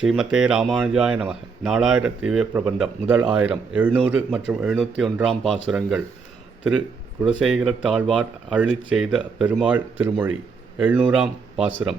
ஸ்ரீமதே ராமானுஜாய நம நாலாயிர திவ்ய பிரபந்தம். முதல் ஆயிரம். எழுநூறு மற்றும் எழுநூற்றி ஒன்றாம் பாசுரங்கள். திரு. குலசேகரத்தாழ்வார் அருளிச் செய்த பெருமாள் திருமொழி. எழுநூறாம் பாசுரம்.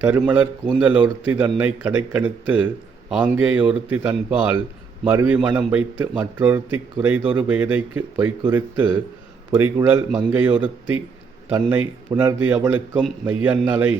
தருமலர் கூந்தல் ஒருத்தி தன்னை கடைக்கணித்து ஆங்கே ஒருத்தி தன்பால் மருவி மனம் வைத்து மற்றொருத்தி குறைதொரு பேதைக்கு பொய்குறித்து பொறிகுழல் மங்கையொருத்தி தன்னை புணர்தி அவளுக்கும் மெய்யன்னலை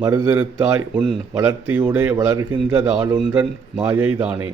மருதிருத்தாய் உன் வளர்த்தியூடே வளர்கின்றதாளுன்றன் மாயைதானே.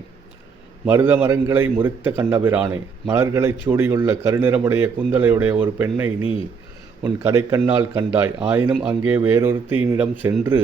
மருத மரங்களை முறித்த கண்ணபிரானே மலர்களைச் சூடியுள்ள கருநிறமுடைய கூந்தலையுடைய ஒரு பெண்ணை நீ உன் கடைக்கண்ணால் கண்டாய். ஆயினும் அங்கே வேறொருத்தியினிடம் சென்று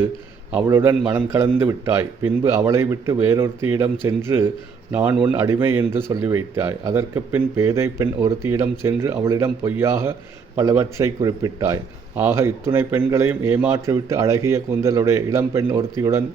அவளுடன் மனம் கலந்து விட்டாய். பின்பு அவளை விட்டு வேறொருத்தியிடம் சென்று நான் உன் அடிமை என்று சொல்லி வைத்தாய். அதற்குப் பின் பேதை பெண் ஒருத்தியிடம் சென்று அவளிடம் பொய்யாக பலவற்றை குறிப்பிட்டாய். ஆக இத்துணை பெண்களையும் ஏமாற்றிவிட்டு அழகிய கூந்தலுடைய இளம்பெண் ஒருத்தியுடன்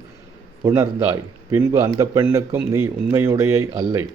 புணர்ந்தாய். பின்பு அந்த பெண்ணுக்கும் நீ உண்மையுடையை அல்லை.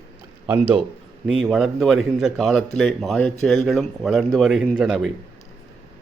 அந்தோ நீ வளர்ந்து வருகின்ற காலத்திலே மாயச் செயல்களும் வளர்ந்து வருகின்றனவே.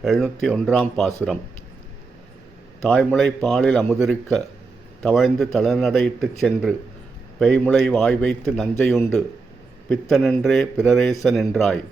எழுநூற்றி ஒன்றாம் பாசுரம். தாய்முலை பாலில் அமுதிருக்க தவழ்ந்து தளநடையிட்டுச் சென்று பெய்முலை வாய் வைத்து நஞ்சையுண்டு பித்தனென்றே பிரரேச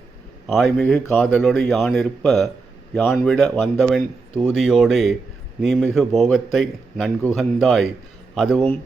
ஆய்மிகு காதலோடு யான் இருப்ப யான் விட வந்தவன் தூதியோடே நீமிகு போகத்தை நன்குகந்தாய். அதுவும்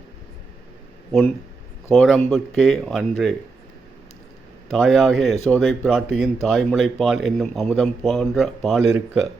உன் கோரம்புக்கே அன்றே. தாயாக யசோதை பிராட்டியின் தாய்முலைப்பால் என்னும் அமுதம் போன்ற பால் இருக்க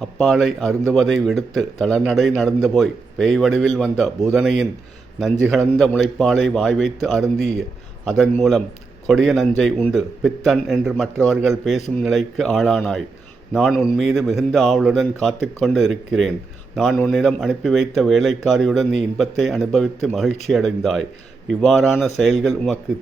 அப்பாலை அருந்துவதை விடுத்து தளநடை நடந்து போய் பேய் வடிவில் வந்த பூதனையின் நஞ்சு கலந்த முளைப்பாலை வாய் வைத்து அருந்தி அதன் மூலம் கொடிய நஞ்சை உண்டு. பித்தன் என்று மற்றவர்கள் பேசும் நிலைக்கு ஆளானாய். நான் உன் மீது மிகுந்த ஆவலுடன் காத்து கொண்டு இருக்கிறேன். நான் உன்னிடம் அனுப்பி வைத்த வேலைக்காரியுடன் நீ இன்பத்தை அனுபவித்து மகிழ்ச்சி அடைந்தாய். இவ்வாறான செயல்கள் உமக்கு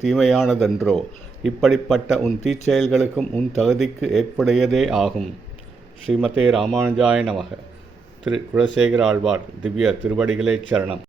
தீமையானதன்றோ? இப்படிப்பட்ட உன் தீச்செயல்களுக்கும் உன் தகுதிக்கு ஏற்புடையதே ஆகும். ஸ்ரீமதே ராமானுஜாய நமக. திரு குலசேகர ஆழ்வார் திவ்ய திருவடிகளே சரணம்.